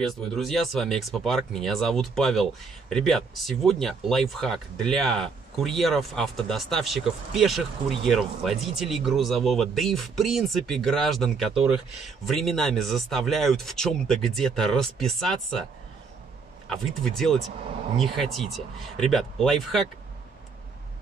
приветствую, друзья, с вами Экспопарк, меня зовут Павел. Ребят, сегодня лайфхак для курьеров, автодоставщиков, пеших курьеров, водителей грузового, да и в принципе граждан, которых временами заставляют в чем-то где-то расписаться, а вы этого делать не хотите. Ребят, лайфхак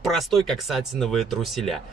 простой, как сатиновые труселя.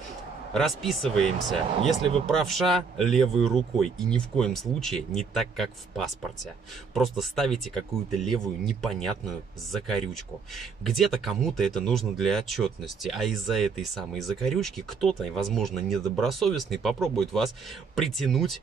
Расписываемся, если вы правша, левой рукой. И ни в коем случае не так, как в паспорте. Просто ставите какую-то левую непонятную закорючку. Где-то кому-то это нужно для отчетности, а из-за этой самой закорючки кто-то, возможно, недобросовестный, попробует вас притянуть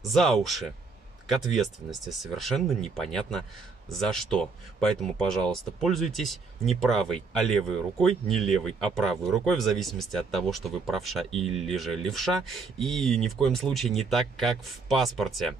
за уши к ответственности. Совершенно непонятно за что. Поэтому, пожалуйста, пользуйтесь не правой, а левой рукой, не левой, а правой рукой, в зависимости от того, что вы правша или же левша, и ни в коем случае не так, как в паспорте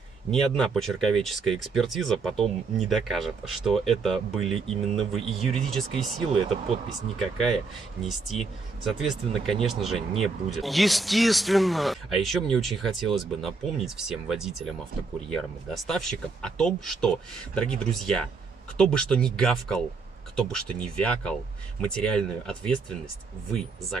ни одна почерковеческая экспертиза потом не докажет, что это были именно вы. И юридической силы эта подпись никакая нести, соответственно, конечно же, не будет. Естественно! А еще мне очень хотелось бы напомнить всем водителям, автокурьерам и доставщикам о том, что, дорогие друзья, кто бы что ни гавкал, кто бы что ни вякал, материальную ответственность вы за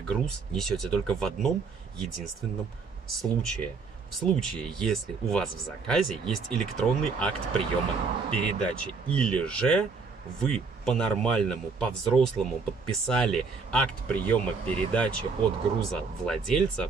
груз несете только в одном единственном случае – случае, если у вас в заказе есть электронный акт приема передачи или же вы по-нормальному, по-взрослому подписали акт приема передачи от груза владельца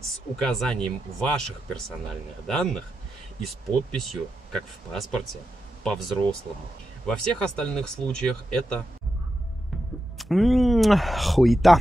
с указанием ваших персональных данных и с подписью, как в паспорте, по-взрослому. Во всех остальных случаях это... Хуета.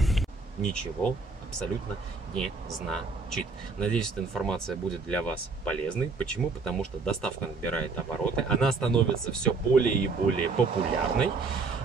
Ничего абсолютно не значит. Надеюсь, эта информация будет для вас полезной. Почему? Потому что доставка набирает обороты, она становится все более и более популярной.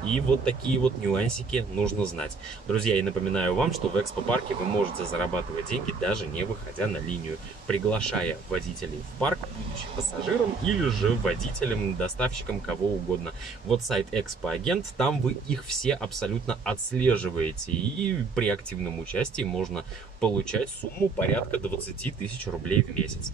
И вот такие вот нюансики нужно знать. Друзья, я напоминаю вам, что в экспо-парке вы можете зарабатывать деньги, даже не выходя на линию, приглашая водителей в парк, будучи пассажиром или же водителем, доставщиком, кого угодно. Вот сайт Экспо-агент, там вы их все абсолютно отслеживаете. И при активном участии можно получать сумму порядка 20 тысяч рублей в месяц.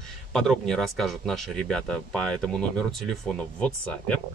Подробнее расскажут наши ребята по этому номеру телефона в WhatsApp.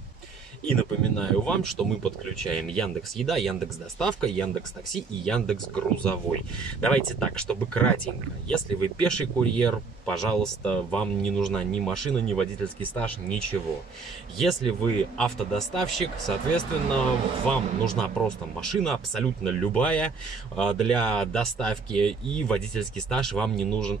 И напоминаю вам, что мы подключаем Яндекс Еда, Яндекс Доставка, Яндекс Такси и Яндекс Грузовой. Давайте так, чтобы кратенько. Если вы пеший курьер, пожалуйста, вам не нужна ни машина, ни водительский стаж, ничего. Если вы автодоставщик, соответственно, вам нужна просто машина, абсолютно любая, а, для доставки, и водительский стаж вам не нужен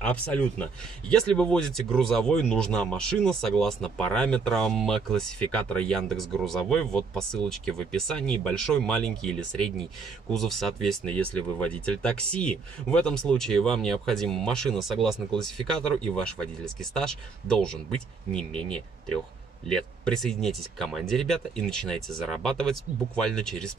абсолютно. Если вы возите грузовой, нужна машина, согласно параметрам классификатора Яндекс Грузовой вот по ссылочке в описании, большой, маленький или средний кузов, соответственно, если вы водитель такси. В этом случае вам необходима машина согласно классификатору, и ваш водительский стаж должен быть не менее трех лет. Присоединяйтесь к команде, ребята, и начинайте зарабатывать буквально через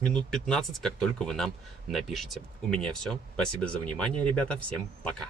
минут 15, как только вы нам напишите. У меня все. Спасибо за внимание, ребята. Всем пока.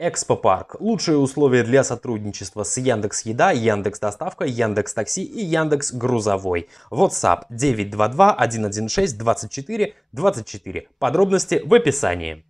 Экспопарк. Лучшие условия для сотрудничества с Яндекс Еда, Яндекс Доставка, Яндекс Такси и Яндекс Грузовой. WhatsApp 922 116 24 24. Подробности в описании.